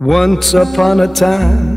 Once upon a time,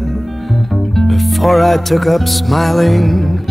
before I took up smiling,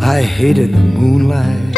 I hated the moonlight.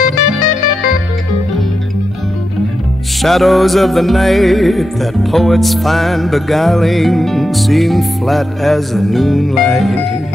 Shadows of the night that poets find beguiling seem flat as the noonlight.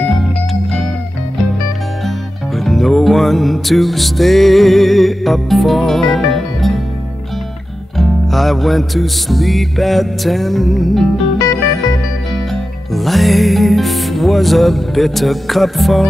With no one to stay up for, I went to sleep at ten. Life was a bitter cup for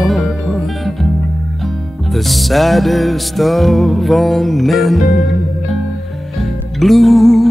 the saddest of all men. Blue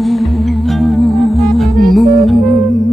moon,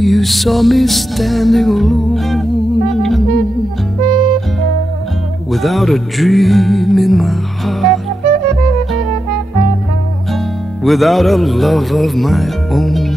you saw me standing alone without a dream in my heart, without a love of my own.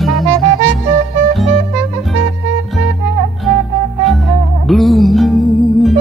Blue moon.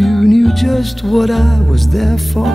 You knew just what I was there for.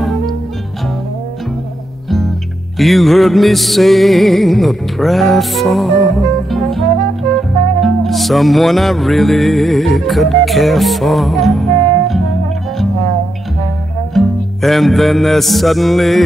You heard me sing a prayer for someone I really could care for. And then there suddenly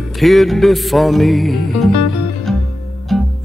appeared before me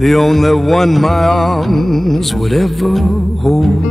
the only one my arms would ever hold.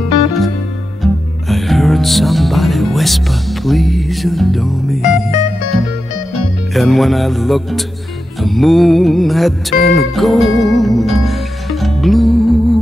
I heard somebody whisper, Please adore me. And when I looked, the moon had turned gold. Blue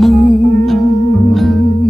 moon,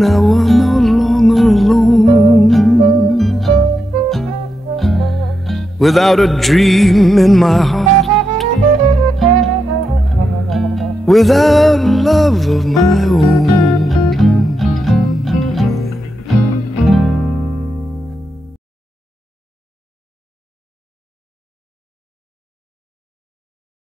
now I'm no longer alone. Without a dream in my heart without love of my own.